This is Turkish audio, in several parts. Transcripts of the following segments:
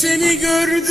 Seni gördüm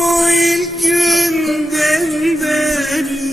o ilk günden beri.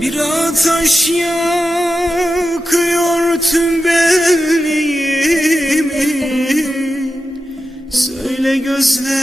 Bir ateş yakıyor tüm benliğimi Söyle gözlerinden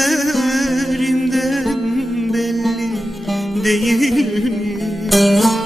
belli değil mi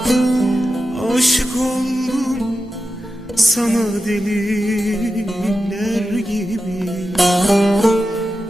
sana deliler gibi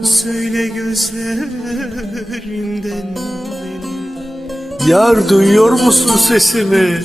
Söyle gözlerimden belli Yar duyuyor musun sesimi?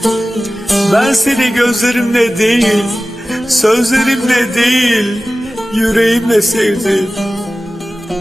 Ben seni gözlerimle değil, sözlerimle değil, yüreğimle sevdim.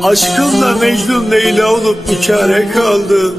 Aşkınla Mecnun Leyla olup bir kere kaldım.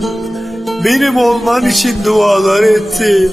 Benim olman için dualar ettim.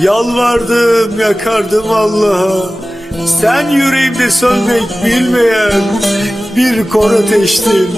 Yalvardım, yakardım Allah'a. Sen yüreğimde sönmek bilmeyen bir kor ateştin.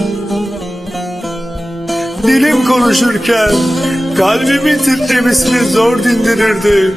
Dilim konuşurken kalbimin titremesini zor dindirirdim.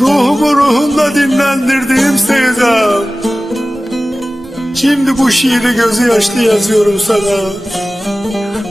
Ruhumu ruhumla dinlendirdim sevdam. Şimdi bu şiiri gözü yaşlı yazıyorum sana.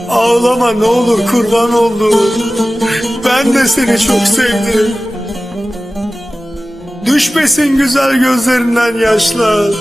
Ağlama ne olur kurban oldum. Ben de seni çok sevdim. Düşmesin güzel gözlerinden yaşlar.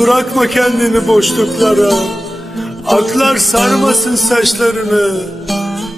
Bırakma kendini boşluklara. Aklar sarmasın saçlarını.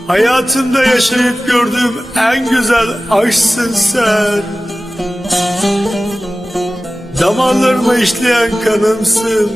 Hayatımda yaşayıp gördüğüm en güzel aşksın sen. Damarlarıma işleyen kanımsın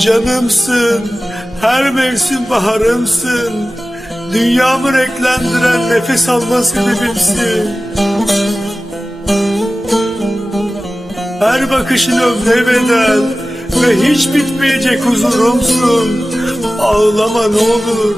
Canımsın Her mevsim baharımsın Dünyamı renklendiren nefes alma sebebimsin Her bakışın ömre bedel Ve hiç bitmeyecek huzurumsun. Ağlama ne olur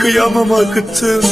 Kıyamam akıttım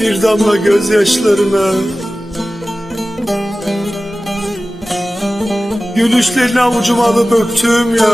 Bir damla gözyaşlarına. Gülüşlerini avucuma alıp öptüğüm ya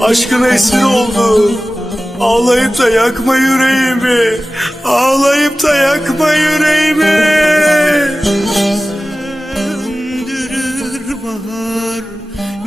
Aşkına esir oldum Ağlayıp da yakma yüreğimi. Ağlayıp da yakma yüreğimi. Söndürür bahar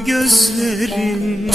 gözlerin.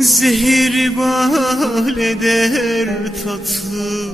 Zehir bal eder tatlı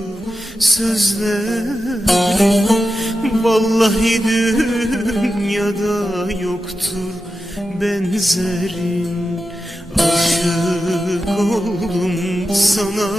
sözler. Vallahi dünyada yoktur benzerin Aşık oldum sana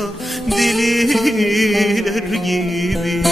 deliler gibi.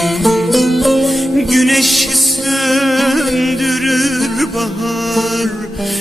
Güneşi söndürür bahar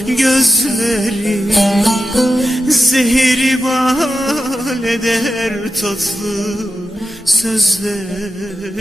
gözlerin Zehri bal eder tatlı sözler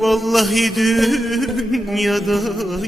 Vallahi dünyada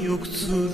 yoktur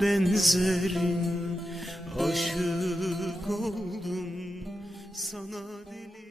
benzerin Aşık oldum sana deli